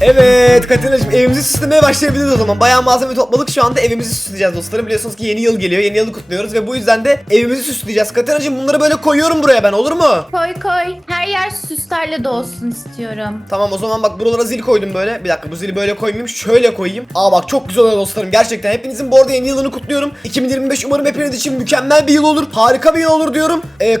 Evet Katerina'cığım evimizi süslemeye başlayabiliriz o zaman. Bayağı malzeme topladık şu anda evimizi süsleyeceğiz dostlarım. Biliyorsunuz ki yeni yıl geliyor. Yeni yılı kutluyoruz ve bu yüzden de evimizi süsleyeceğiz. Katerina'cığım bunları böyle koyuyorum buraya ben olur mu? Koy koy. Her yer süslerle dolsun istiyorum. Tamam o zaman bak buralara zil koydum böyle. Bir dakika bu zili böyle koymayayım. Şöyle koyayım. Aa bak çok güzel oluyor dostlarım. Gerçekten hepinizin bu arada yeni yılını kutluyorum. 2025 umarım hepiniz için mükemmel bir yıl olur. Harika bir yıl olur diyorum. Ee,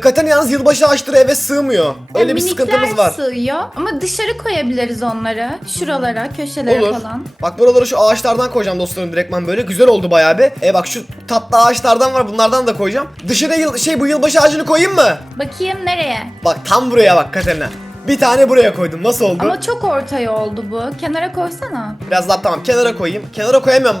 Katerina yalnız yılbaşı açtığı eve sığmıyor. Öyle bir Minikler sıkıntımız var. sığıyor ama dışarı koyabiliriz onları. Şuralara, köşelere Olur. falan. Bak buraları şu ağaçlardan koyacağım dostlarım direktman böyle. Güzel oldu bayağı bir. E bak şu tatlı ağaçlardan var bunlardan da koyacağım. Dışarıya yıl, şey bu yılbaşı ağacını koyayım mı? Bakayım nereye? Bak tam buraya bak Katerina. Bir tane buraya koydum. Nasıl oldu? Ama çok ortaya oldu bu. Kenara koysana. Biraz daha tamam kenara koyayım. Kenara koyamıyorum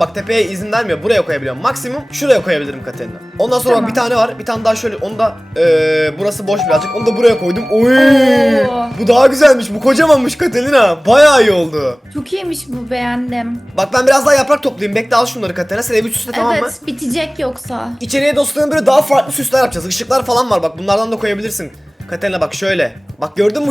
bak tepeye izin vermiyor. Buraya koyabiliyorum. Maksimum şuraya koyabilirim Katerina. Ondan sonra Tamam. bir tane var. Bir tane daha şöyle. Onu da eee, burası boş birazcık. Onu da buraya koydum. Oy! Oo. Bu daha güzelmiş. Bu kocamanmış Katerina. Bayağı iyi oldu. Çok iyiymiş bu beğendim. Bak ben biraz daha yaprak toplayayım. Bekle al şunları Katerina. Sen evi süsle tamam mı? evet bitecek yoksa. İçeriye dostlarım böyle daha farklı süsler yapacağız. Işıklar falan var bak bunlardan da koyabilirsin. Katerina bak şöyle. Bak gördün mü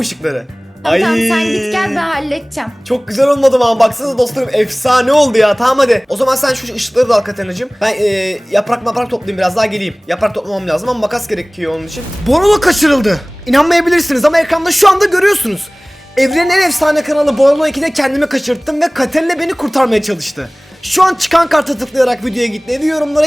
ışıkları? Tamam, tamam sen git gel ben halledeceğim. Çok güzel olmadı mı ama baksanıza dostlarım efsane oldu ya tamam hadi. O zaman sen şu ışıkları da al Katerina'cığım. Ben e, yaprak yaprak toplayayım biraz daha geleyim. Yaprak toplamam lazım ama makas gerekiyor onun için. Borolo kaçırıldı. İnanmayabilirsiniz ama ekranda şu anda görüyorsunuz. Evrenin en efsane kanalı Borolo 2'de kendimi kaçırttım ve Katerina beni kurtarmaya çalıştı. Şu an çıkan karta tıklayarak videoya gitmeyi ve yorumlara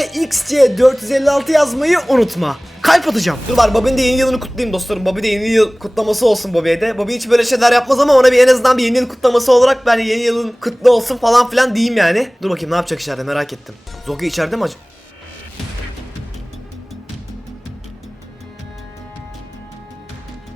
XC456 yazmayı unutma. Kalp atacağım. Dur var Bobby'nin de yeni yılını kutlayayım dostlarım. Bobby de yeni yıl kutlaması olsun Bobby'ye de. Bobby hiç böyle şeyler yapmaz ama ona bir en azından bir yeni yıl kutlaması olarak ben yeni yılın kutlu olsun falan filan diyeyim yani. Dur bakayım ne yapacak içeride merak ettim. Zogi içeride mi acaba?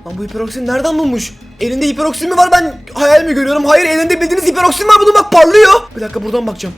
Lan bu hiperoksin nereden bulmuş? Elinde hiperoksin mi var ben hayal mi görüyorum? Hayır elinde bildiğiniz hiperoksin var bunu bak parlıyor. Bir dakika buradan bakacağım.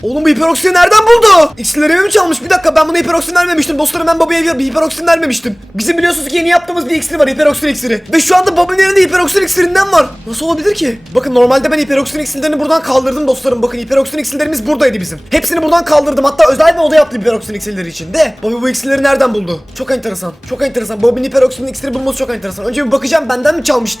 Oğlum bu hiperoksin nereden buldu? İksirlerimi mi çalmış? Bir dakika ben buna hiperoksin vermemiştim. Dostlarım ben babaya bir hiperoksin vermemiştim. Bizim biliyorsunuz ki yeni yaptığımız bir iksir var hiperoksin iksiri. Ve şu anda babamın elinde hiperoksin iksirinden var. Nasıl olabilir ki? Bakın normalde ben hiperoksin iksirlerini buradan kaldırdım dostlarım. Bakın hiperoksin iksirlerimiz buradaydı bizim. Hepsini buradan kaldırdım. Hatta özel bir oda yaptım hiperoksin iksirleri için. De Bobby bu iksirleri nereden buldu? Çok enteresan. Çok enteresan. Bobby'nin hiperoksin iksiri bulması çok enteresan. Önce bir bakacağım benden mi çalmış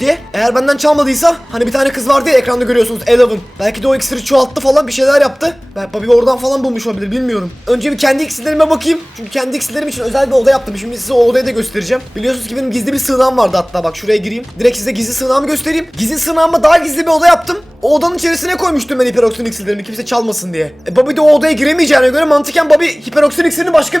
diye. Eğer benden çalmadıysa hani bir tane kız vardı ya ekranda görüyorsunuz Eleven. Belki de o iksiri çoğalttı falan bir şeyler yaptı. Ben Bobby oradan falan bulmuş olabilir bilmiyorum. Önce bir kendi iksirlerime bakayım. Çünkü kendi iksirlerim için özel bir oda yaptım. Şimdi size o odayı da göstereceğim. Biliyorsunuz ki benim gizli bir sığınağım vardı hatta bak şuraya gireyim. Direkt size gizli sığınağımı göstereyim. Gizli sığınağıma daha gizli bir oda yaptım. O odanın içerisine koymuştum ben hiperoksin iksirlerimi kimse çalmasın diye. E Bobby de o odaya giremeyeceğine göre mantıken Bobby hiperoksin iksirini başka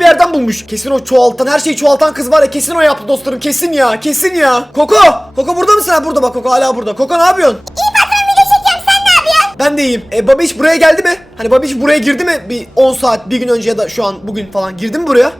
bir yerden bulmuş. Kesin o çoğaltan her şeyi çoğaltan kız var ya kesin o yaptı dostlarım kesin ya kesin ya. Koko! Koko burada mısın ha burada bak Koko hala burada. Koko ne yapıyorsun? Ben de iyiyim. E hiç buraya geldi mi? Hani hiç buraya girdi mi? Bir 10 saat, bir gün önce ya da şu an bugün falan girdi mi buraya? Yo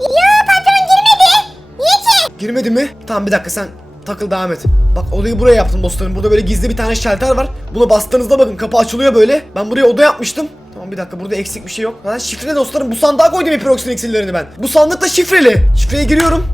patron girmedi. Niye ki? Girmedi mi? Tamam bir dakika sen takıl devam et. Bak odayı buraya yaptım dostlarım. Burada böyle gizli bir tane şalter var. Buna bastığınızda bakın kapı açılıyor böyle. Ben buraya oda yapmıştım. Tamam bir dakika burada eksik bir şey yok. Zaten şifreli dostlarım. Bu sandığa koydum hiperoksin iksirlerini ben. Bu sandık da şifreli. Şifreye giriyorum.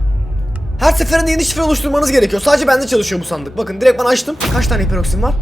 Her seferinde yeni şifre oluşturmanız gerekiyor. Sadece bende çalışıyor bu sandık. Bakın direkt ben açtım. Kaç tane hiperoksin var?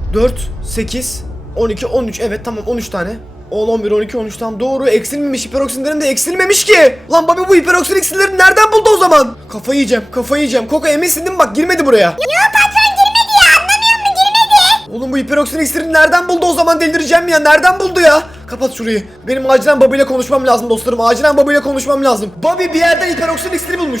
4, 8, 12, 13. Evet tamam 13 tane. 10, 11, 12, 13 tam doğru. Eksilmemiş hiperoksinlerim de eksilmemiş ki. Lan Bobby bu hiperoksin iksirleri nereden buldu o zaman? Kafayı yiyeceğim, kafayı yiyeceğim. Koko eminsin değil mi? Bak girmedi buraya. Yo patron girmedi ya anlamıyor musun girmedi. Oğlum bu hiperoksin iksirini nereden buldu o zaman delireceğim ya. Nereden buldu ya? Kapat şurayı. Benim acilen Bobby ile konuşmam lazım dostlarım. Acilen Bobby ile konuşmam lazım. Bobby bir yerden hiperoksin iksiri bulmuş.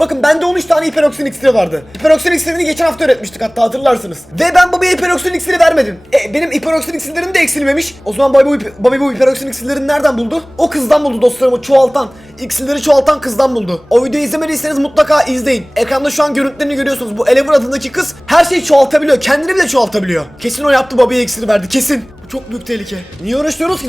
Bakın bende 13 tane hiperoksin iksiri vardı. Hiperoksin iksirini geçen hafta öğretmiştik hatta hatırlarsınız. Ve ben Bobby'ye hiperoksin iksiri vermedim. E, benim hiperoksin iksirlerim de eksilmemiş. O zaman Bobby Bobby bu hiperoksin iksirlerini nereden buldu? O kızdan buldu dostlarım o çoğaltan. İksirleri çoğaltan kızdan buldu. O videoyu izlemediyseniz mutlaka izleyin. Ekranda şu an görüntülerini görüyorsunuz. Bu Eleven adındaki kız her şeyi çoğaltabiliyor. Kendini bile çoğaltabiliyor. Kesin o yaptı Bobby'ye iksiri verdi. Kesin. Bu çok büyük tehlike. Niye uğraşıyoruz ki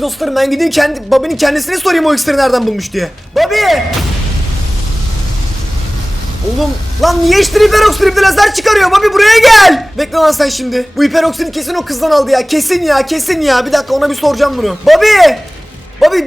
dostlarım? Ben gideyim kendi Bobby'nin kendisine sorayım o iksiri nereden bulmuş diye. Bobby! Oğlum lan niye işte hiperoksin lazer çıkarıyor Bobby buraya gel. Bekle lan sen şimdi. Bu hiperoksini kesin o kızdan aldı ya. Kesin ya kesin ya. Bir dakika ona bir soracağım bunu. Bobby! Bobby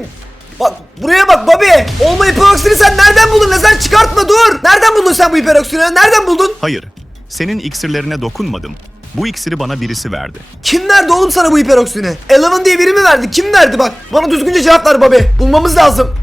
Bak buraya bak Bobby. Olma hiperoksini sen nereden buldun? Lazer çıkartma dur. Nereden buldun sen bu hiperoksini? Nereden buldun? Hayır, senin iksirlerine dokunmadım. Bu iksiri bana birisi verdi. Kim verdi oğlum sana bu hiperoksini? Eleven diye biri mi verdi? Kim verdi bak? Bana düzgünce cevap ver Bobby. Bulmamız lazım.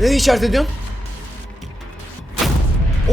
Ne işaret ediyorsun?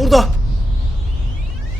Orada.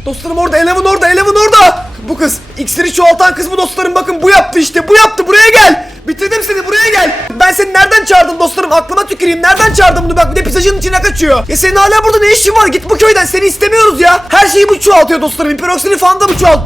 Dostlarım orada. Eleven orada. Eleven orada. Bu kız. İksiri çoğaltan kız bu dostlarım. Bakın bu yaptı işte. Bu yaptı. Buraya gel. Bitirdim seni. Buraya gel. Ben seni nereden çağırdım dostlarım? Aklıma tüküreyim. Nereden çağırdım bunu? Bak bir de pizzacının içine kaçıyor. Ya senin hala burada ne işin var? Git bu köyden. Seni istemiyoruz ya. Her şeyi bu çoğaltıyor dostlarım. Hiperoksini falan da bu çoğalt.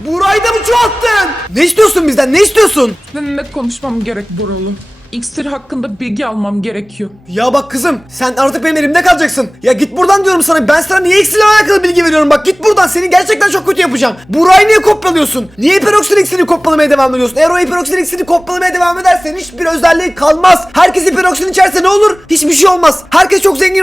Burayı da mı çoğalttın? Ne istiyorsun bizden? Ne istiyorsun? Seninle konuşmam gerek Borolu. İksir hakkında bilgi almam gerekiyor. Ya bak kızım sen artık benim elimde kalacaksın. Ya git buradan diyorum sana. Ben sana niye iksirle alakalı bilgi veriyorum. Bak git buradan. Seni gerçekten çok kötü yapacağım. Burayı niye kopyalıyorsun? Niye hiperoksin iksirini kopyalamaya devam ediyorsun? Eğer o hiperoksin iksirini kopyalamaya devam edersen hiçbir özelliği kalmaz. Herkes hiperoksin içerse ne olur? Hiçbir şey olmaz. Herkes çok zengin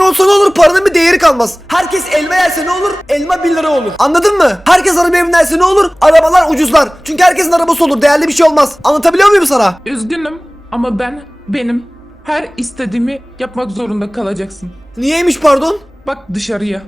olsa ne olur? Paranın bir değeri kalmaz. Herkes elma yerse ne olur? Elma 1 lira olur. Anladın mı? Herkes araba binerse ne olur? Arabalar ucuzlar. Çünkü herkesin arabası olur. Değerli bir şey olmaz. Anlatabiliyor muyum sana? Üzgünüm ama ben benim her istediğimi yapmak zorunda kalacaksın. Niyeymiş pardon? Bak dışarıya.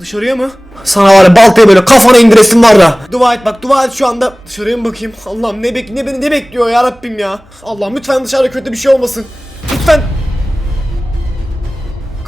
Dışarıya mı? Sana var ya baltayı böyle kafana indiresim var da. Dua et bak dua et şu anda. Dışarıya mı bakayım? Allah'ım ne bek ne beni ne bekliyor ya Rabbim ya. Allah'ım lütfen dışarıda kötü bir şey olmasın. Lütfen.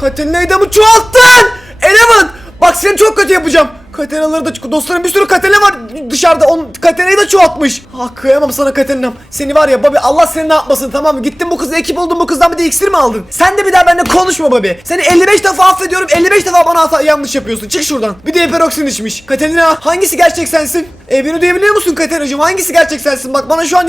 Katalina'yı da mı çoğalttın? Eleven! Bak seni çok kötü yapacağım. Katerinaları da dostlarım bir sürü Katerina var dışarıda. On Katerina'yı da çoğaltmış. Ah kıyamam sana Katerina'm. Seni var ya Bobby Allah seni ne yapmasın tamam mı? Gittin bu kızla ekip oldun bu kızdan bir de iksir mi aldın? Sen de bir daha benimle konuşma Bobby. Seni 55 defa affediyorum 55 defa bana hata yanlış yapıyorsun. Çık şuradan. Bir de hiperoksin içmiş. Katerina hangisi gerçek sensin? E beni duyabiliyor musun Katerina'cığım? Hangisi gerçek sensin? Bak bana şu an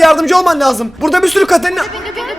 yardımcı olman lazım. Burada bir sürü Katerina... Beni görmüyor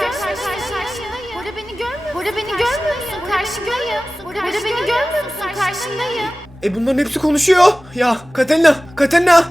karşındayım. Burada beni görmüyor. Burada beni görmüyor musun? Karşındayım. Burada beni görmüyor musun? Karşındayım. E bunların hepsi konuşuyor. Ya Katerina, Katerina.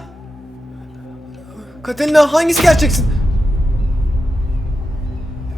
Katerina hangisi gerçeksin?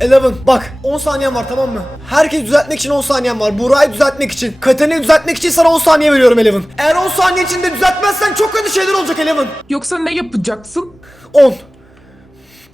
Eleven bak 10 saniyen var tamam mı? Herkes düzeltmek için 10 saniyen var. Burayı düzeltmek için. Katerina'yı düzeltmek için sana 10 saniye veriyorum Eleven. Eğer 10 saniye içinde düzeltmezsen çok kötü şeyler olacak Eleven. Yoksa ne yapacaksın? 10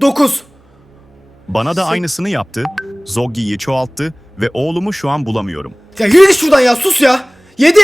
9 Bana da aynısını yaptı. Zoggi'yi çoğalttı ve oğlumu şu an bulamıyorum. Ya yürü git şuradan ya sus ya. 7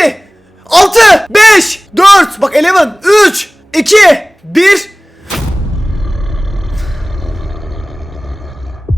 6 5 4 Bak Eleven 3 2 1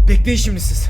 Bekleyin şimdi siz.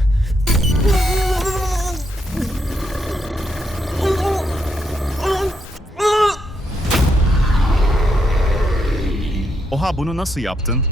Oha bunu nasıl yaptın?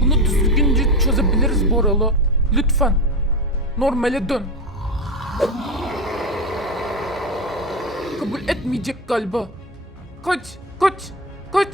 Bunu düzgünce çözebiliriz Borolu. Lütfen. Normale dön. Kabul etmeyecek galiba. Kaç, kaç, kaç.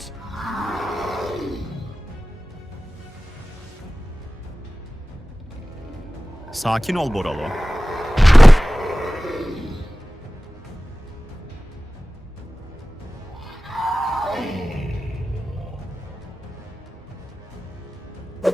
Sakin ol Boralo.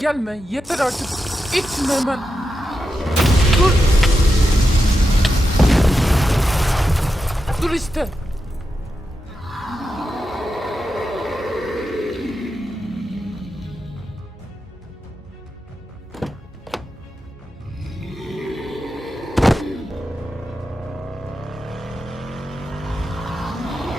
Gelme, yeter artık. İç şunu hemen. Dur işte.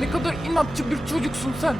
Ne kadar inatçı bir çocuksun sen.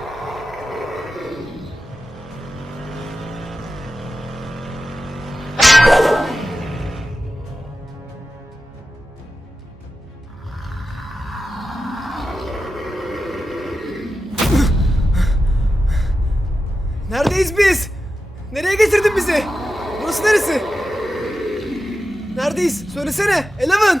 Söylesene. Eleven.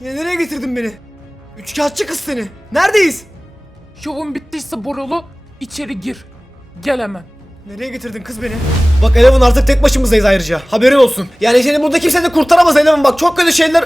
Yine nereye getirdin beni? Üçkağıtçı kız seni. Neredeyiz? Şovun bittiyse Borolu içeri gir. Gel hemen. Nereye getirdin kız beni? Bak Eleven artık tek başımızdayız ayrıca. Haberin olsun. Yani seni burada kimse de kurtaramaz Eleven bak çok kötü şeyler...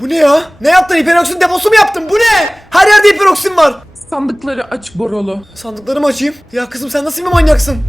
Bu ne ya? Ne yaptın? Hiperoksin deposu mu yaptın? Bu ne? Her yerde hiperoksin var. Sandıkları aç Borolu. Sandıkları mı açayım? Ya kızım sen nasıl bir manyaksın?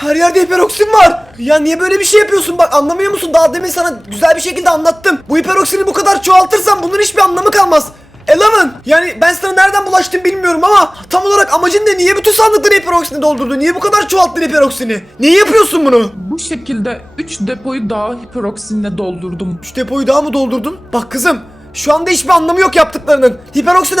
Her yerde hiperoksin var. Ya niye böyle bir şey yapıyorsun? Bak anlamıyor musun? Daha demin sana güzel bir şekilde anlattım. Bu hiperoksini bu kadar çoğaltırsan bunun hiçbir anlamı kalmaz. Eleven yani ben sana nereden bulaştım bilmiyorum ama tam olarak amacın ne? Niye bütün sandıkları hiperoksini doldurdun? Niye bu kadar çoğalttın hiperoksini? Niye yapıyorsun bunu? Bu şekilde 3 depoyu daha hiperoksinle doldurdum. Şu depoyu daha mı doldurdun? Bak kızım şu anda hiçbir anlamı yok yaptıklarının. Hiperoksini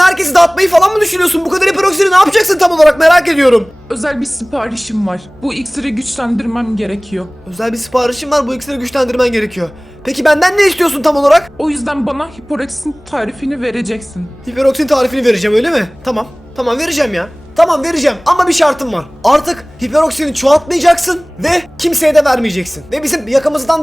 herkesi dağıtmayı falan mı düşünüyorsun? Bu kadar hiperoksini ne yapacaksın tam olarak merak ediyorum. Özel bir siparişim var. Bu iksiri güçlendirmem gerekiyor. Özel bir siparişim var bu iksiri güçlendirmen gerekiyor. Peki benden ne istiyorsun tam olarak? O yüzden bana hiperoksin tarifini vereceksin. Hiperoksin tarifini vereceğim öyle mi? Tamam. Tamam vereceğim ya. Tamam vereceğim ama bir şartım var. Artık hiperoksini çoğaltmayacaksın ve kimseye de vermeyeceksin. Ve bizim yakamızdan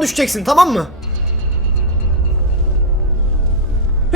düşeceksin tamam mı?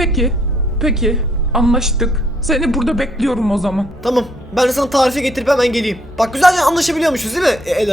Peki, peki. Anlaştık. Seni burada bekliyorum o zaman. Tamam. Ben de sana tarifi getirip hemen geleyim. Bak güzelce anlaşabiliyormuşuz değil mi e?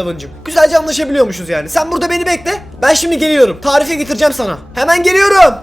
Güzelce anlaşabiliyormuşuz yani. Sen burada beni bekle. Ben şimdi geliyorum. Tarifi getireceğim sana. Hemen geliyorum.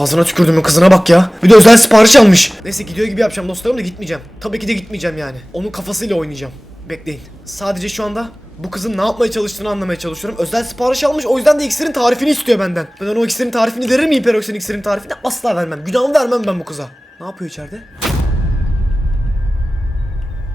Ağzına tükürdüm kızına bak ya. Bir de özel sipariş almış. Neyse gidiyor gibi yapacağım dostlarım da gitmeyeceğim. Tabii ki de gitmeyeceğim yani. Onun kafasıyla oynayacağım. Bekleyin. Sadece şu anda bu kızın ne yapmaya çalıştığını anlamaya çalışıyorum. Özel sipariş almış o yüzden de iksirin tarifini istiyor benden. Ben ona o iksirin tarifini verir miyim Peroksin iksirin tarifini? Asla vermem. Günahımı vermem ben bu kıza. Ne yapıyor içeride?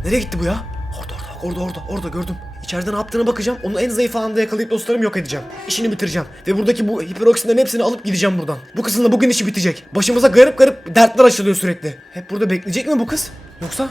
Nereye gitti bu ya? Orada orada orada orada orada gördüm. İçeride ne yaptığına bakacağım. Onu en zayıf anında yakalayıp dostlarımı yok edeceğim. İşini bitireceğim. Ve buradaki bu hiperoksinden hepsini alıp gideceğim buradan. Bu kızınla bugün işi bitecek. Başımıza garip garip dertler açılıyor sürekli. Hep burada bekleyecek mi bu kız? Yoksa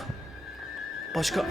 başka...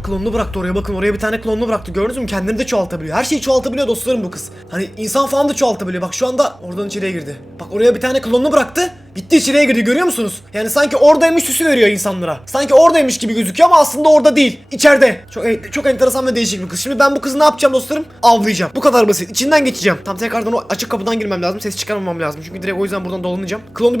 Klonunu bıraktı oraya. Bakın oraya bir tane klonunu bıraktı. Gördünüz mü? Kendini de çoğaltabiliyor. Her şeyi çoğaltabiliyor dostlarım bu kız. Hani insan falan da çoğaltabiliyor. Bak şu anda oradan içeriye girdi. Bak oraya bir tane klonunu bıraktı gitti içeriye girdi görüyor musunuz? Yani sanki oradaymış süsü veriyor insanlara. Sanki oradaymış gibi gözüküyor ama aslında orada değil. İçeride. Çok e, çok enteresan ve değişik bir kız. Şimdi ben bu kızı ne yapacağım dostlarım? Avlayacağım. Bu kadar basit. İçinden geçeceğim. Tam tekrardan o açık kapıdan girmem lazım. Ses çıkarmamam lazım. Çünkü direkt o yüzden buradan dolanacağım. Klonu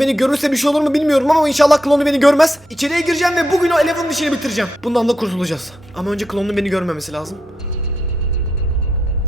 beni görürse bir şey olur mu bilmiyorum ama inşallah klonu beni görmez. İçeriye gireceğim ve bugün o Eleven'ın işini bitireceğim. Bundan da kurtulacağız. Ama önce klonun beni görmemesi lazım.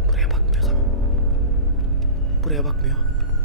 Buraya bakmıyor tamam. Buraya bakmıyor.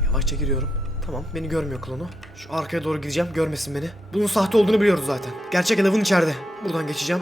Yavaşça giriyorum Tamam beni görmüyor klonu Şu arkaya doğru gideceğim görmesin beni Bunun sahte olduğunu biliyoruz zaten Gerçek Eleven içeride Buradan geçeceğim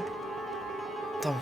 Tamam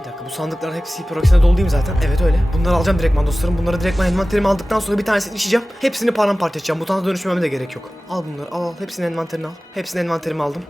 bir dakika bu sandıkların hepsi hiperoksine dolu değil mi zaten? Evet öyle. Bunları alacağım direktman dostlarım. Bunları direktman envanterime aldıktan sonra bir tanesini içeceğim. Hepsini paramparça edeceğim. Mutanta dönüşmeme de gerek yok. Al bunları al al. Hepsini envanterine al. Hepsini envanterime aldım.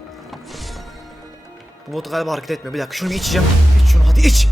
Bu bot galiba hareket etmiyor. Bir dakika şunu bir içeceğim. İç şunu hadi iç.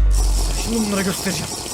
Şimdi bunlara göstereceğim.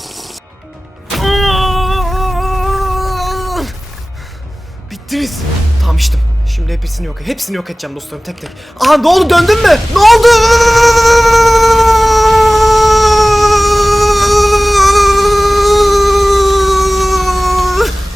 Bittiniz. Tamam içtim. Şimdi hepsini yok Hepsini yok edeceğim dostlarım tek tek. Aha ne oldu döndün mü? Ne oldu?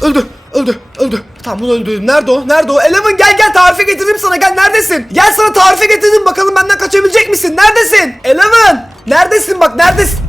Öldü. Öldü. Öldü. Tamam bunu öldürdüm. Nerede o? Nerede o? Eleven gel gel tarife getirdim sana. Gel neredesin? Gel sana tarife getirdim. Bakalım benden kaçabilecek misin? Neredesin? Eleven! Neredesin bak neredesin?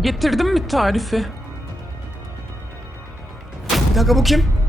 Getirdim mi tarifi? Bir dakika bu kim?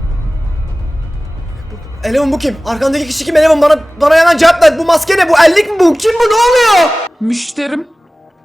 Eleven bu kim? Arkandaki kişi kim? Eleven bana bana hemen cevap ver. Bu maske ne? Bu ellik mi bu? Kim bu? Ne oluyor? Müşterim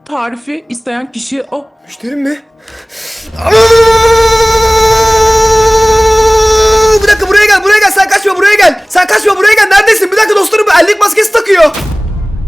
tarifi isteyen kişi o. Müşterim mi? Bir dakika buraya gel buraya gel sen kaçma buraya gel. Sen kaçma buraya gel neredesin? Bir dakika dostlarım bu ellik maskesi takıyor.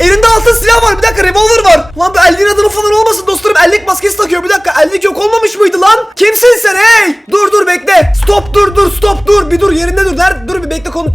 Elinde altın silah var bir dakika revolver var. Lan bu elliğin adını falan olmasın dostlarım ellik maskesi takıyor bir dakika ellik yok olmamış mıydı lan? Kimsin sen hey? Dur dur bekle. Stop dur dur stop dur bir dur yerinde dur. Nerede dur bir bekle konu.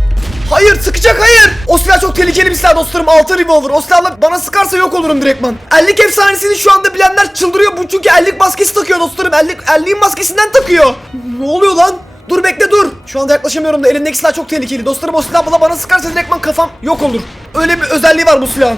Hayır sıkacak hayır. O silah çok tehlikeli bir silah dostlarım. Altın revolver. O silahla bana sıkarsa yok olurum direktman. Ellik efsanesini şu anda bilenler çıldırıyor. Bu çünkü ellik maskesi takıyor dostlarım. Ellik, elliğin maskesinden takıyor. Ne oluyor lan? Dur bekle dur. Şu anda yaklaşamıyorum da elindeki silah çok tehlikeli. Dostlarım o silah bana sıkarsa direktman kafam yok olur. Öyle bir özelliği var bu silahın.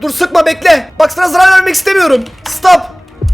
Dur sıkma bekle. Bak sana zarar vermek istemiyorum. Stop.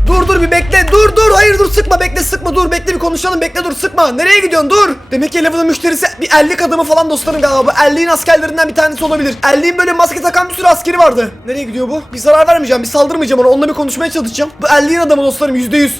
Dur dur bir bekle. Dur dur. Hayır dur sıkma bekle sıkma dur bekle bir konuşalım bekle dur sıkma. Nereye gidiyorsun dur. Demek ki Eleven'ın müşterisi bir 50 adamı falan dostlarım galiba. Bu 50'in askerlerinden bir tanesi olabilir. 50'in böyle maske takan bir sürü askeri vardı. Nereye gidiyor bu? Bir zarar vermeyeceğim. Bir saldırmayacağım ona. Onunla bir konuşmaya çalışacağım. Bu 50'in adamı dostlarım %100.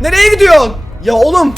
Nereye gidiyorsun? Ya oğlum.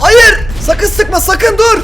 Hayır. Sakın sıkma sakın dur.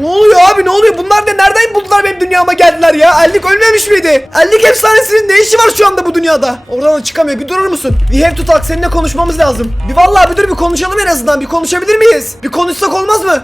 Ne oluyor abi ne oluyor? Bunlar ne? Nereden buldular benim dünyama geldiler ya? Ellik ölmemiş miydi? Ellik efsanesinin ne işi var şu anda bu dünyada? Oradan da çıkamıyor. Bir durur musun? We have to talk. Seninle konuşmamız lazım. Bir vallahi bir dur bir konuşalım en azından. Bir konuşabilir miyiz? Bir konuşsak olmaz mı?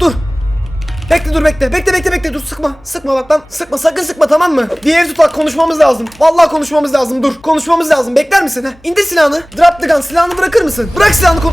Dur. Bekle dur bekle. Bekle bekle bekle dur sıkma. Sıkma bak ben sıkma sakın sıkma tamam mı? Diğer tut bak konuşmamız lazım. Vallahi konuşmamız lazım dur. Konuşmamız lazım. Bekler misin? ha? İndir silahını. Drop the gun. Silahını bırakır mısın? Bırak silahını kon...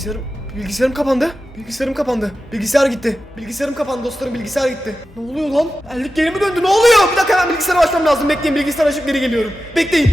Bilgisayarım bilgisayarım kapandı. Bilgisayarım kapandı. Bilgisayar gitti. Bilgisayarım kapandı dostlarım bilgisayar gitti. Ne oluyor lan? Ellik geri mi döndü? Ne oluyor? Bir dakika hemen bilgisayarı açmam lazım. Bekleyin bilgisayar açıp geri geliyorum. Bekleyin.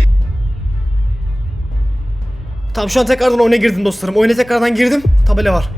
Tamam şu an tekrardan oyuna girdim dostlarım. Oyuna tekrardan girdim. Tabela var.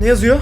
Ne yazıyor?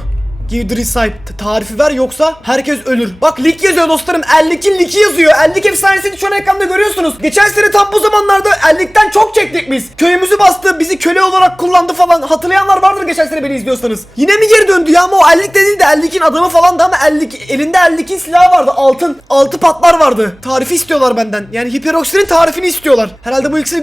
Give the Tarifi ver yoksa herkes ölür. Bak lig yazıyor dostlarım. Ellik'in ligi yazıyor. Ellik efsanesini şu an ekranda görüyorsunuz. Geçen sene tam bu zamanlarda Ellik'ten çok çektik biz. Köyümüzü bastı. Bizi köle olarak kullandı falan. Hatırlayanlar vardır geçen sene beni izliyorsanız. Yine mi geri döndü ya ama o Ellik de değil de Ellik'in adamı falan da ama Ellik elinde Ellik'in silahı vardı. Altın. Altı patlar vardı. Tarifi istiyorlar benden. Yani hiperoksinin tarifini istiyorlar. Herhalde bu ikisini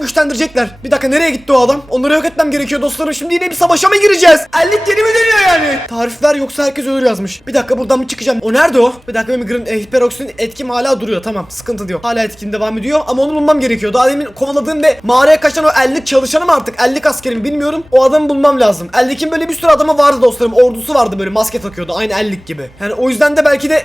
güçlendirecekler. Bir dakika nereye gitti o adam? Onları yok etmem gerekiyor dostlarım. Şimdi yine bir savaşa mı gireceğiz? Ellik geri mi dönüyor yani? Tarif ver yoksa herkes ölür yazmış. Bir dakika buradan mı çıkacağım? O nerede o? Bir dakika benim grim, e, hiperoksinin etkim hala duruyor. Tamam sıkıntı yok. Hala etkin devam ediyor ama onu bulmam gerekiyor. Daha demin kovaladığım ve mağaraya kaçan o 50 çalışanı mı artık? 50 askerimi bilmiyorum. O adamı bulmam lazım. 50'kin böyle bir sürü adamı vardı dostlarım. Ordusu vardı böyle maske takıyordu. Aynı 50 gibi. Yani o yüzden de belki de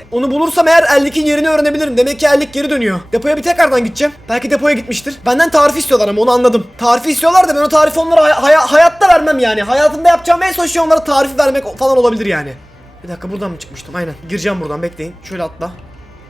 onu bulursam eğer 50'kin yerini öğrenebilirim. Demek ki 50 geri dönüyor. Depoya bir tekrardan gideceğim. Belki depoya gitmiştir. Benden tarif istiyorlar ama onu anladım. Tarifi istiyorlar da ben o tarifi onlara hay- hay- hayatta vermem yani. Hayatımda yapacağım en son şey onlara tarif vermek falan olabilir yani. Bir dakika buradan mı çıkmıştım? Aynen. Gireceğim buradan bekleyin. Şöyle atla.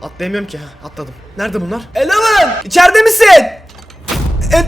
Atlayamıyorum ki. Atladım. Nerede bunlar? Eleven! İçeride misin? E...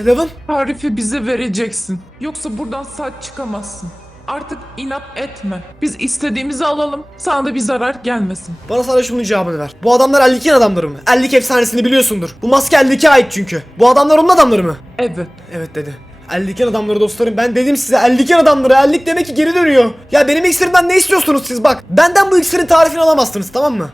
Eleven? Tarifi bize vereceksin. Yoksa buradan sağ çıkamazsın. Artık inat etme. Biz istediğimizi alalım. Sana da bir zarar gelmesin. Bana sadece şunun cevabını ver. Bu adamlar 52 adamları mı? 52 efsanesini biliyorsundur. Bu maske 52 ait çünkü. Bu adamlar onun adamları mı? Evet. Evet dedi. 52 adamları dostlarım ben dedim size 52 adamları 50 demek ki geri dönüyor. Ya benim iksirimden ne istiyorsunuz siz bak. Benden bu iksirin tarifini alamazsınız tamam mı?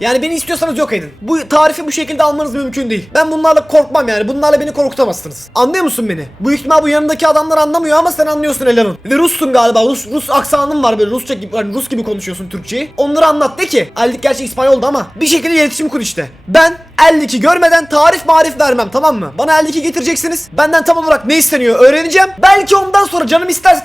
Yani beni istiyorsanız yok edin. Bu tarifi bu şekilde almanız mümkün değil. Ben bunlarla korkmam yani bunlarla beni korkutamazsınız. Anlıyor musun beni? Bu ihtimal bu yanındaki adamlar anlamıyor ama sen anlıyorsun Eleven. Ve Rus'sun galiba Rus, Rus aksanın var böyle Rusça gibi yani Rus gibi konuşuyorsun Türkçeyi. Onları anlat de ki. 52 gerçi İspanyoldu ama bir şekilde iletişim kur işte. Ben 52 görmeden tarif marif vermem tamam mı? Bana 52 getireceksiniz. Benden tam olarak ne isteniyor öğreneceğim. Belki ondan sonra canım isterse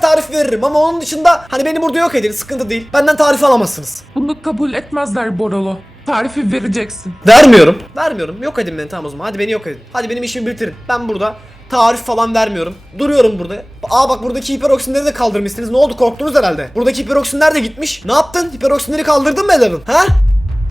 tarif veririm ama onun dışında hani beni burada yok edin sıkıntı değil. Benden tarif alamazsınız. Bunu kabul etmezler Borolo. Tarifi vereceksin. Vermiyorum. Vermiyorum. Yok edin beni tamam o zaman. Hadi beni yok edin. Hadi benim işimi bitirin. Ben burada tarif falan vermiyorum. Duruyorum burada. Aa bak buradaki hiperoksinleri de kaldırmışsınız. Ne oldu korktunuz herhalde. Buradaki hiperoksinler de gitmiş. Ne yaptın? Hiperoksinleri kaldırdın mı Eleven? Ha?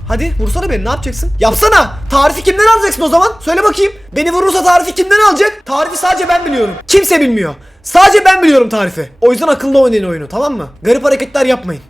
Hadi vursana beni ne yapacaksın? Yapsana! Tarifi kimden alacaksın o zaman? Söyle bakayım. Beni vurursa tarifi kimden alacak? Tarifi sadece ben biliyorum. Kimse bilmiyor. Sadece ben biliyorum tarifi. O yüzden akıllı oynayın oyunu tamam mı? Garip hareketler yapmayın.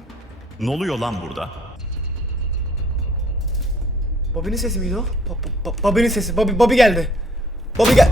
Ne oluyor lan burada? Bobby'nin sesi miydi o? Ba- ba- Bobby'nin sesi. Bobby, Bobby geldi. Bobby gel...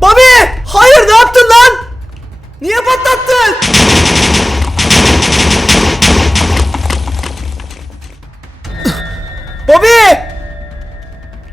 Bobby! Hayır ne yaptın lan? Niye patlattın? Bobby!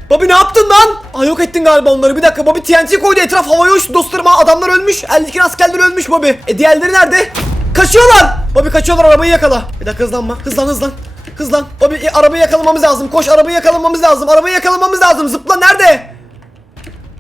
Bobby ne yaptın lan? Aa yok ettin galiba onları. Bir dakika Bobby TNT koydu etraf havaya uçtu dostlarım. Adamlar ölmüş. Eldeki askerler ölmüş Bobby. E diğerleri nerede? Kaçıyorlar. Bobby kaçıyorlar arabayı yakala. Bir dakika hızlanma. Hızlan hızlan. Hızlan. Bobby e, arabayı yakalamamız lazım. Koş arabayı yakalamamız lazım. Arabayı yakalamamız lazım. Zıpla nerede?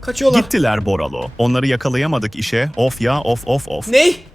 Kaçıyorlar. Gittiler Boralo. Onları yakalayamadık işe. Of ya of of of. Ney?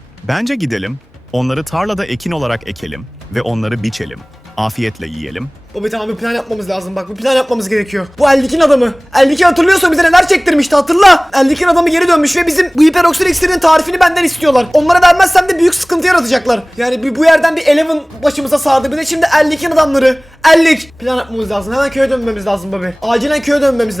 Bence gidelim. Onları tarlada ekin olarak ekelim ve onları biçelim. Afiyetle yiyelim. Bobby tamam bir plan yapmamız lazım bak bir plan yapmamız gerekiyor. Bu Eldik'in adamı. Eldik'i hatırlıyorsa bize neler çektirmişti hatırla. Eldik'in adamı geri dönmüş ve bizim bu hiperoksit iksirinin tarifini benden istiyorlar. Onlara vermezsem de büyük sıkıntı yaratacaklar. Yani bu, bu yerden bir Eleven başımıza sardı. Bir de şimdi Eldik'in adamları. Eldik. Plan yapmamız lazım. Hemen köye dönmemiz lazım Bobby. Acilen köye dönmemiz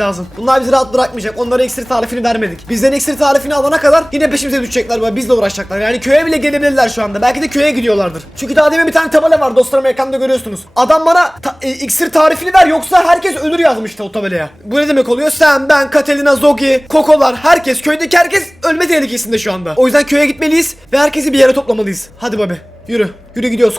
lazım. Bunlar bizi rahat bırakmayacak. Onlara iksir tarifini vermedik. Bizden iksir tarifini alana kadar yine peşimize düşecekler. Bobby. Bizle uğraşacaklar. Yani köye bile gelebilirler şu anda. Belki de köye gidiyorlardır. Çünkü daha demin bir tane tabela var dostlarım ekranda görüyorsunuz. Adam bana ta- e, iksir tarifini ver yoksa herkes ölür yazmıştı o tabelaya. Bu ne demek oluyor? Sen, ben, Katelina, Zogi, Kokolar, herkes, köydeki herkes ölme tehlikesinde şu anda. O yüzden köye gitmeliyiz ve herkesi bir yere toplamalıyız. Hadi Bobby. Yürü. Yürü gidiyoruz.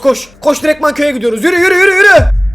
Koş. Koş direktman köye gidiyoruz. Yürü yürü yürü yürü.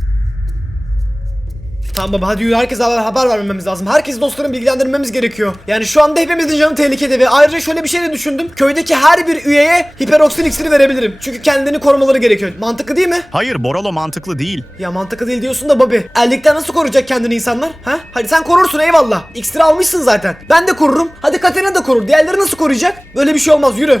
Tamam baba hadi yürü herkese haber, haber vermemiz lazım. Herkesi dostlarını bilgilendirmemiz gerekiyor. Yani şu anda hepimizin canı tehlikede ve ayrıca şöyle bir şey de düşündüm. Köydeki her bir üyeye hiperoksin iksiri verebilirim. Çünkü kendilerini korumaları gerekiyor. Mantıklı değil mi? Hayır Boralo mantıklı değil. Ya mantıklı değil diyorsun da Bobby. Ellikten nasıl koruyacak kendini insanlar? Ha? Hadi sen korursun eyvallah. İksiri almışsın zaten. Ben de korurum. Hadi Katerina da korur. Diğerleri nasıl koruyacak? Böyle bir şey olmaz yürü.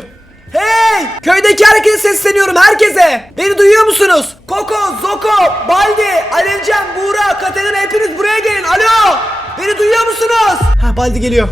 Hey! Köydeki herkese sesleniyorum herkese. Beni duyuyor musunuz? Koko, Zoko, Baldi, Alevcan, Buğra, Katerina hepiniz buraya gelin. Alo! Beni duyuyor musunuz? Ha Baldi geliyor.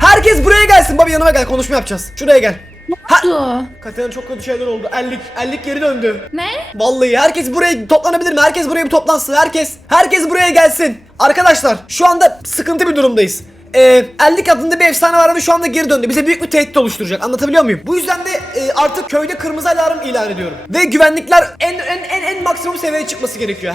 Herkes buraya gelsin. Bobby yanıma gel konuşma yapacağız. Şuraya gel. Ha! Katerina çok kötü şeyler oldu. Ellik, ellik geri döndü. Ne? Vallahi herkes buraya toplanabilir mi? Herkes buraya bir toplansın. Herkes. Herkes buraya gelsin. Arkadaşlar şu anda sıkıntı bir durumdayız. Ee, Eldik adında bir efsane var ve şu anda geri döndü. Bize büyük bir tehdit oluşturacak. Anlatabiliyor muyum? Bu yüzden de e, artık köyde kırmızı alarm ilan ediyorum. Ve güvenlikler en en en en maksimum seviyeye çıkması gerekiyor.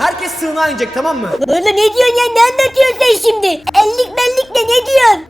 Herkes sığınağa inecek tamam mı? Oğlum ne diyorsun ya ne anlatıyorsun sen şimdi? Ellik bellik ne ne diyorsun?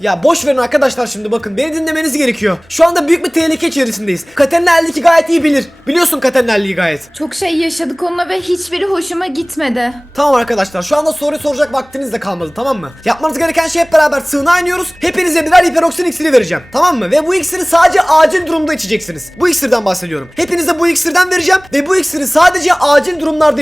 Ya boş verin arkadaşlar şimdi bakın. Beni dinlemeniz gerekiyor. Şu anda büyük bir tehlike içerisindeyiz. Katerina Eldik'i gayet iyi bilir. Biliyorsun Katerina gayet. Çok şey yaşadık onunla ve hiçbiri hoşuma gitmedi. Tamam arkadaşlar şu anda soru soracak vaktiniz de kalmadı tamam mı? Yapmanız gereken şey hep beraber sığınağa iniyoruz. Hepinize birer hiperoksin iksiri vereceğim. Tamam mı? Ve bu iksiri sadece acil durumda içeceksiniz. Bu iksirden bahsediyorum. Hepinize bu iksirden vereceğim ve bu iksiri sadece acil durumlarda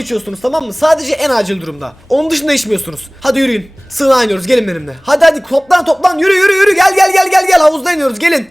içiyorsunuz tamam mı? Sadece en acil durumda. Onun dışında içmiyorsunuz. Hadi yürüyün. Sığınağa iniyoruz gelin benimle. Hadi hadi toplan toplan yürü yürü yürü gel gel gel gel gel havuzda iniyoruz gelin.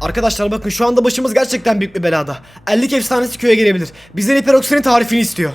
Arkadaşlar bakın şu anda başımız gerçekten büyük bir belada. 50 efsanesi köye gelebilir. Bizden hiperoksinin tarifini istiyor.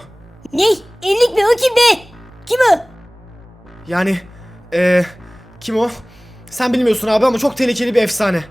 Ne? Ellik mi o kim be? Kim o? Yani eee kim o? Sen bilmiyorsun abi ama çok tehlikeli bir efsane.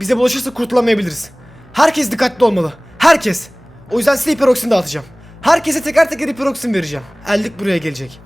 Bize bulaşırsa kurtulamayabiliriz. Herkes dikkatli olmalı. Herkes. O yüzden size hiperoksin dağıtacağım. Herkese teker teker hiperoksin vereceğim. Eldik buraya gelecek.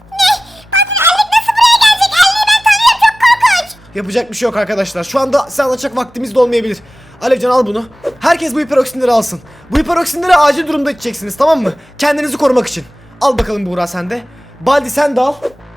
Yapacak bir şey yok arkadaşlar. Şu anda size anlatacak vaktimiz de olmayabilir. Alevcan al bunu. Herkes bu hiperoksinleri alsın. Bu hiperoksinleri acil durumda içeceksiniz tamam mı? Kendinizi korumak için. Al bakalım Buğra sen de. Baldi sen de al.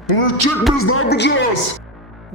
Bırakacak mıyız ne yapacağız?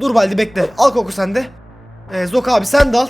Dur Baldi bekle. Al koku sen de. Ee, Zok abi sen de al.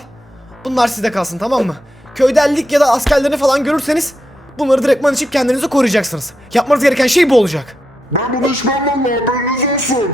Bunlar sizde kalsın tamam mı? Köyde ellik ya da askerlerini falan görürseniz bunları direktman içip kendinizi koruyacaksınız. Yapmanız gereken şey bu olacak. Ben içmem valla haberiniz olsun.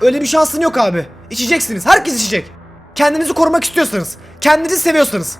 Öyle bir şansın yok abi. İçeceksiniz. Herkes içecek. Kendinizi korumak istiyorsanız. Kendinizi seviyorsanız.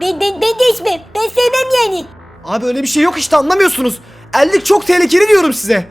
Ben, ben, ben de içmem. Ben sevmem yani. Abi öyle bir şey yok işte anlamıyorsunuz. Ellik çok tehlikeli diyorum size.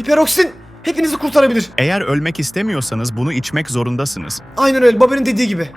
Hiperoksin hepinizi kurtarabilir. Eğer ölmek istemiyorsanız bunu içmek zorundasınız. Aynen öyle babanın dediği gibi.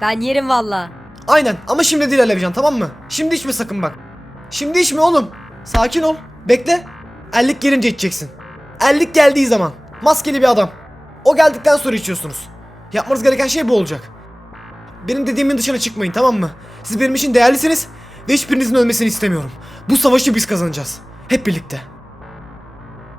Ben yerim valla. Aynen ama şimdi değil Alevcan tamam mı? Şimdi içme sakın bak. Şimdi içme oğlum. Sakin ol. Bekle. Ellik gelince içeceksin. Ellik geldiği zaman. Maskeli bir adam. O geldikten sonra içiyorsunuz. Yapmanız gereken şey bu olacak. Benim dediğimin dışına çıkmayın tamam mı? Siz benim için değerlisiniz ve hiçbirinizin ölmesini istemiyorum. Bu savaşı biz kazanacağız. Hep birlikte.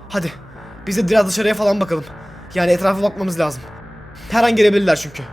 Hadi. Biz de biraz dışarıya falan bakalım. Yani etrafa bakmamız lazım. Her an gelebilirler çünkü.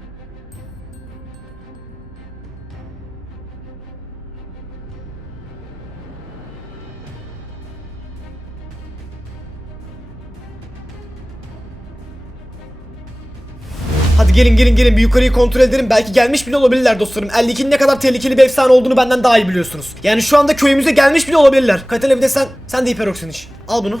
Gelin gelin gelin bir yukarıyı kontrol edelim. Belki gelmiş bile olabilirler dostlarım. 52'nin ne kadar tehlikeli bir efsane olduğunu benden daha iyi biliyorsunuz. Yani şu anda köyümüze gelmiş bile olabilirler. Katene bir de sen, sen de hiperoksin iç. Al bunu.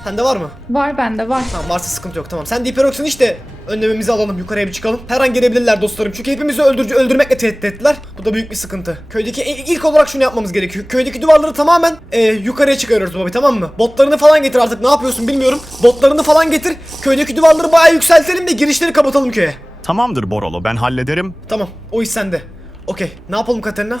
Sende var mı? Var bende var. Tamam varsa sıkıntı yok tamam. Sen de hiperoksin iç de önlememizi alalım yukarıya bir çıkalım. Her an gelebilirler dostlarım. Çünkü hepimizi öldürücü öldürmekle tehdit ettiler. Bu da büyük bir sıkıntı. Köydeki il- ilk olarak şunu yapmamız gerekiyor. Köydeki duvarları tamamen e, yukarıya çıkarıyoruz baba tamam mı? Botlarını falan getir artık ne yapıyorsun bilmiyorum. Botlarını falan getir. Köydeki duvarları bayağı yükseltelim ve girişleri kapatalım köye. Tamamdır Boralo ben hallederim. Tamam o iş sende. Okey. Ne yapalım Katerina?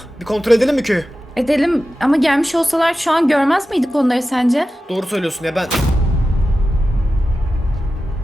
Bir kontrol edelim mi köyü? Edelim ama gelmiş olsalar şu an görmez miydik onları sence? Doğru söylüyorsun ya ben...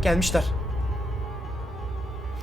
Gelmişler.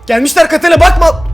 Gelmişler Katerina bakma.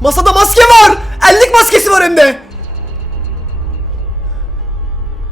Masada maske var. Ellik maskesi var hem de.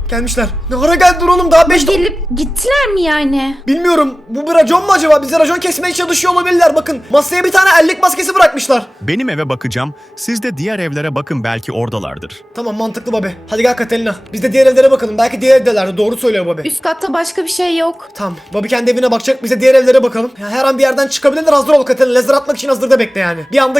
Gelmişler. Ne ara geldiler oğlum daha 5 Gelip gittiler mi yani? Bilmiyorum. Bu bir racon mu acaba? Bize racon kesmeye çalışıyor olabilirler. Bakın masaya bir tane ellik maskesi bırakmışlar. Benim eve bakacağım. Siz de diğer evlere bakın belki oradalardır. Tamam mantıklı babi. Hadi gel Katerina. Biz de diğer evlere bakalım. Belki diğer evdelerdi. Doğru söylüyor babi. Üst katta başka bir şey yok. Tamam. Bobby kendi evine bakacak. Biz de diğer evlere bakalım. Ya her an bir yerden çıkabilirler. Hazır ol Katerina. Lazer atmak için hazırda bekle yani. Bir anda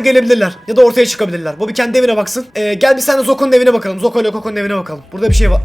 gelebilirler. Ya da ortaya çıkabilirler. Bobby kendi evine baksın. Ee, gel bir sen de Zoko'nun evine bakalım. Zoko ile Koko'nun evine bakalım. Burada bir şey var.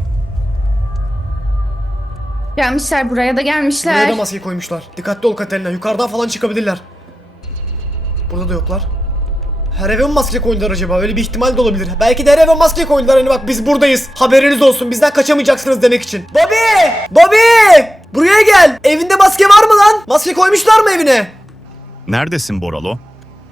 Gelmişler buraya da Buraya gelmişler. da maske koymuşlar. Dikkatli ol Katerina. Yukarıdan falan çıkabilirler. Burada da yoklar. Her eve mi maske koydular acaba? Öyle bir ihtimal de olabilir. Belki de her eve maske koydular. Hani bak biz buradayız. Haberiniz olsun. Bizden kaçamayacaksınız demek için. Bobby! Bobby! Buraya gel. Evinde maske var mı lan? Maske koymuşlar mı evine? Neredesin Boralo?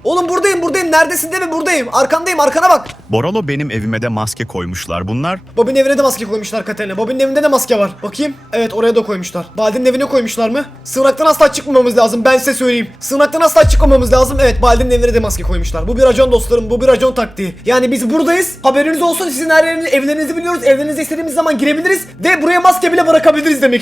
Oğlum buradayım buradayım. Neredesin deme buradayım. Arkandayım arkana bak. Boralo benim evime de maske koymuşlar. Bunlar Bobby'nin evine de maske koymuşlar Katerina. Bobby'nin evinde de maske var. Bakayım. Evet oraya da koymuşlar. Baldi'nin evine koymuşlar mı? Sığınaktan asla çıkmamamız lazım. Ben size söyleyeyim. Sığınaktan asla çıkmamamız lazım. Evet Baldi'nin evine de maske koymuşlar. Bu bir racon dostlarım. Bu bir racon taktiği. Yani biz buradayız. Haberiniz olsun. Sizin her yeriniz, evlerinizi biliyoruz. Evlerinize istediğimiz zaman girebiliriz. Ve buraya maske bile bırakabiliriz demek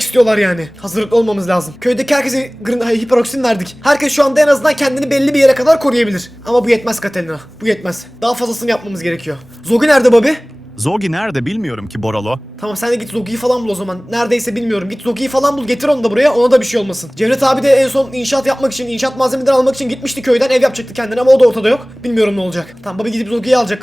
istiyorlar yani. Hazırlıklı olmamız lazım. Köydeki herkese hiperoksin verdik. Herkes şu anda en azından kendini belli bir yere kadar koruyabilir. Ama bu yetmez Katerina. Bu yetmez. Daha fazlasını yapmamız gerekiyor. Zogi nerede Bobby? Zogi nerede bilmiyorum ki Boralo. Tamam sen de git Zoki'yi falan bul o zaman. Neredeyse bilmiyorum. Git Zoki'yi falan bul getir onu da buraya. Ona da bir şey olmasın. Cevdet abi de en son inşaat yapmak için, inşaat malzemeleri almak için gitmişti köyden. Ev yapacaktı kendine ama o da ortada yok. Bilmiyorum ne olacak. Tamam baba gidip Zoki'yi alacak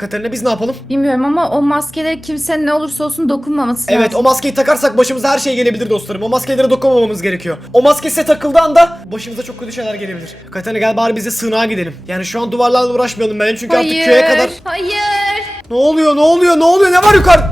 Katerina. Biz ne yapalım? Bilmiyorum ama o maskeleri kimsenin ne olursa olsun dokunmaması Evet lazım. o maskeyi takarsak başımıza her şey gelebilir dostlarım. O maskelere dokunmamamız gerekiyor. O maske size takıldığı anda başımıza çok kötü şeyler gelebilir. Katerina gel bari biz de sığınağa gidelim. Yani şu an duvarlarla uğraşmayalım ben çünkü artık köye kadar... Hayır. Ne oluyor ne oluyor ne oluyor ne var yukarı?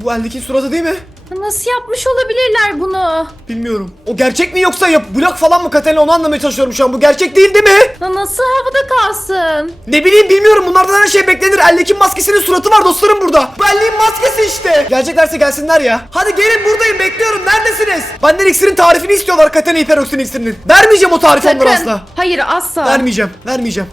Bu eldeki suratı değil mi? Nasıl yapmış olabilirler bunu? Bilmiyorum. O gerçek mi yoksa yap blok falan mı Katerina onu anlamaya çalışıyorum şu an. Bu gerçek değil değil mi? Ya Nasıl havada kalsın? Ne bileyim bilmiyorum. Bunlardan her şey beklenir. Ellekin maskesinin suratı var dostlarım burada. Bu ellekin maskesi işte. Geleceklerse gelsinler ya. Hadi gelin buradayım bekliyorum. Neredesiniz? Benden iksirin tarifini istiyorlar Katerina hiperoksin iksirinin. Vermeyeceğim o tarifi onlara asla. Hayır asla. Vermeyeceğim. Vermeyeceğim.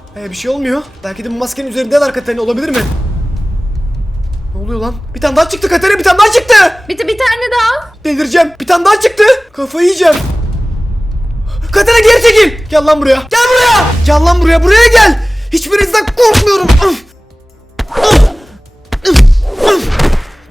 Ee, bir şey olmuyor. Belki de bu maskenin üzerindeler Katerina olabilir mi? Oluyor lan? Bir tane daha çıktı Katerina bir tane daha çıktı. Bir, bir tane daha. Delireceğim. Bir tane daha çıktı. Kafayı yiyeceğim. Katerina geri çekil. Gel lan buraya. Gel buraya. Gel lan buraya. Buraya gel. Hiçbirinizden korkmuyorum. Üf. Üf. Üf. Üf.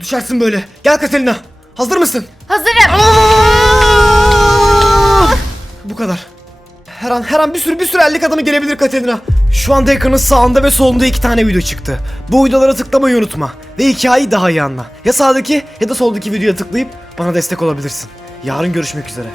Düşersin böyle. Gel Katerina. Hazır mısın? Hazırım. Aa! Bu kadar. Her an her an bir sürü bir sürü ellik adamı gelebilir Katerina. Şu anda ekranın sağında ve solunda iki tane video çıktı. Bu videolara tıklamayı unutma. Ve hikayeyi daha iyi anla. Ya sağdaki ya da soldaki videoya tıklayıp bana destek olabilirsin. Yarın görüşmek üzere.